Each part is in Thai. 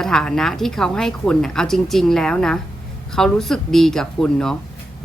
สถานะที่เขาให้คุณเน่ะเอาจริง ๆ แล้วนะเขารู้สึกดีกับคุณเนาะ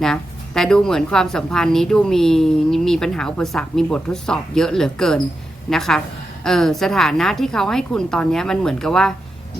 นะแต่ดูเหมือนความสัมพันธ์นี้ดูมีมีปัญหาอุปสรรคมีบททดสอบเยอะเหลือเกินนะคะเออสถานะที่เขาให้คุณตอนนี้มันเหมือนกับว่า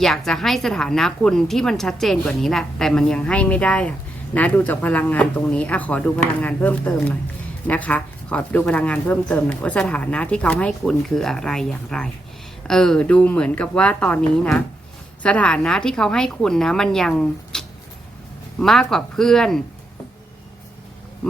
อยากจะให้สถานะคุณที่มันชัดเจนกว่านี้แหละ แต่มันยังให้ไม่ได้อะนะดูจากพลังงานตรงนี้อะขอดูพลังงานเพิ่มเติมหน่อยนะคะ ขอดูพลังงานเพิ่มเติมหน่อยว่าสถานะที่เขาให้คุณคืออะไรอย่างไร เออดูเหมือนกับว่าตอนนี้นะ สถานะที่เขาให้คุณนะ มันยังมากกว่าเพื่อน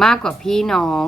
มากกว่าพี่น้อง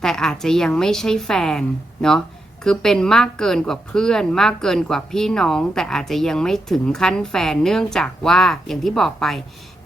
แต่อาจจะยังไม่ใช่แฟนเนาะคือเป็นมากเกินกว่าเพื่อน มากเกินกว่าพี่น้อง แต่อาจจะยังไม่ถึงขั้นแฟนเนื่องจากว่าอย่างที่บอกไป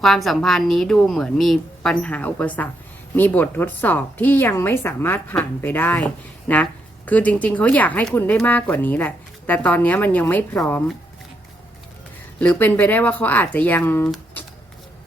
ความสัมพันธ์นี้ดูเหมือนมีปัญหาอุปสรรค มีบททดสอบที่ยังไม่สามารถผ่านไปได้นะ คือจริงๆ เขาอยากให้คุณได้มากกว่านี้แหละ แต่ตอนนี้มันยังไม่พร้อม หรือเป็นไปได้ว่าเขาอาจจะยัง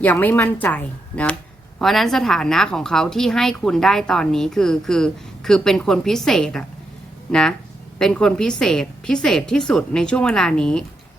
ยังไม่มั่นใจนะเพราะนั้นสถานะของเขาที่ให้คุณได้ตอนนี้คือคือคือเป็นคนพิเศษอะนะเป็นคนพิเศษพิเศษที่สุดในช่วงเวลานี้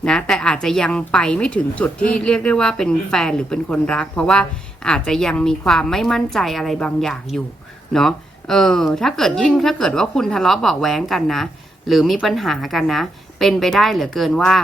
นะแต่อาจจะยังไปไม่ถึงจุดที่เรียกได้ว่าเป็นแฟนหรือเป็นคนรัก เพราะว่าอาจจะยังมีความไม่มั่นใจอะไรบางอย่างอยู่เนาะเออถ้าเกิดยิ่งถ้าเกิดว่าคุณทะเลาะเบาะแว้งกันนะ หรือมีปัญหากันนะ เป็นไปได้เหลือเกินว่า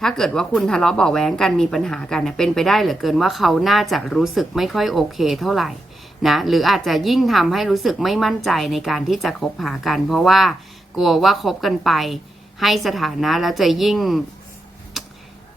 ถ้าเกิดว่าคุณทะเลาะเบาะแว้งกันมีปัญหากันเนี่ยเป็นไปได้เหลือเกินว่าเขาน่าจะรู้สึกไม่ค่อยโอเคเท่าไหร่นะหรืออาจจะยิ่งทำให้รู้สึกไม่มั่นใจในการที่จะคบหากัน เพราะว่ากลัวว่าคบกันไป ให้สถานะแล้วจะยิ่ง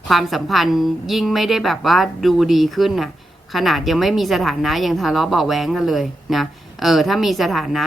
ความสัมพันธ์ยิ่งไม่ได้แบบว่าดูดีขึ้นน่ะขนาดยังไม่มีสถานะยังทะเลาะเบาะแว้งกันเลยนะเออถ้ามีสถานะ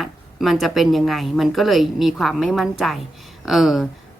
มันจะเป็นยังไง มันก็เลยมีความไม่มั่นใจ เออ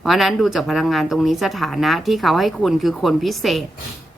เพราะนั้นดูจากพลังงานตรงนี้สถานะที่เขาให้คุณคือคนพิเศษ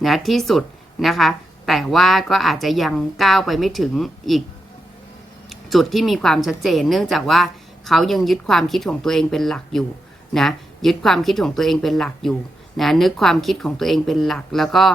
นะที่สุดนะคะ แต่ว่าก็อาจจะยังก้าวไปไม่ถึงอีก จุดที่มีความชัดเจน เนื่องจากว่าเขายังยึดความคิดของตัวเองเป็นหลักอยู่นะยึดความคิดของตัวเองเป็นหลักอยู่นะนึกความคิดของตัวเองเป็นหลัก แล้วก็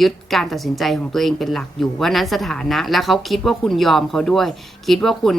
ยึดการตัดสินใจของตัวเองเป็นหลักอยู่ว่านั้นสถานะ แล้วเขาคิดว่าคุณยอมเขาด้วย คิดว่าคุณ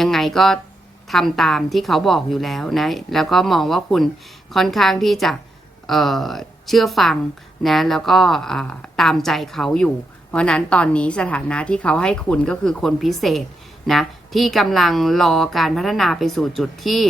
ยังไงก็ ทำตามที่เขาบอกอยู่แล้วนะ แล้วก็มองว่าคุณค่อนข้างที่จะเเชื่อฟังนะ แล้วก็ตามใจเขาอยู่ เพราะนั้นตอนนี้สถานะที่เขาให้คุณก็คือคนพิเศษนะที่กำลังรอการพัฒนาไปสู่จุดที่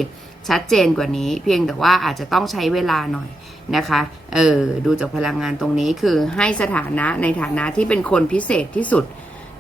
ชัดเจนกว่านี้ เพียงแต่ว่าอาจจะต้องใช้เวลาหน่อยนะคะ เออดูจากพลังงานตรงนี้คือให้สถานะในฐานะที่เป็นคนพิเศษที่สุด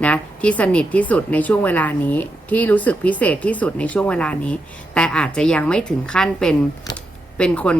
นะที่สนิทที่สุดในช่วงเวลานี้ ที่รู้สึกพิเศษที่สุดในช่วงเวลานี้ แต่อาจจะยังไม่ถึงขั้นเป็นเป็นคน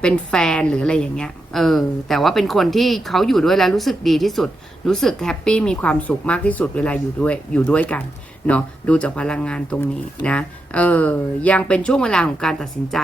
เป็นแฟนหรืออะไรอย่างเงี้ย เออ แต่ว่าเป็นคนที่เขาอยู่ด้วยแล้วรู้สึกดีที่สุด รู้สึกแฮปปี้มีความสุขมากที่สุดเวลาอยู่ด้วยอยู่ด้วยกันเนาะดูจากพลังงานตรงนี้นะ เออ ยังเป็นช่วงเวลาของการตัดสินใจ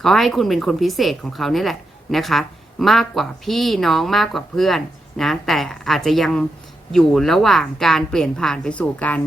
เขาให้คุณเป็นคนพิเศษของเขาเนี่ยแหละนะคะ มากกว่าพี่น้องมากกว่าเพื่อน นะแต่อาจจะยังอยู่ระหว่างการเปลี่ยนผ่านไปสู่การ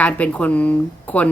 การเป็นคนคน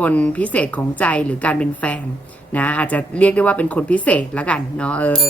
คนพิเศษของใจหรือการเป็นแฟนนะอาจจะเรียกได้ว่าเป็นคนพิเศษแล้วกันเนาะเออ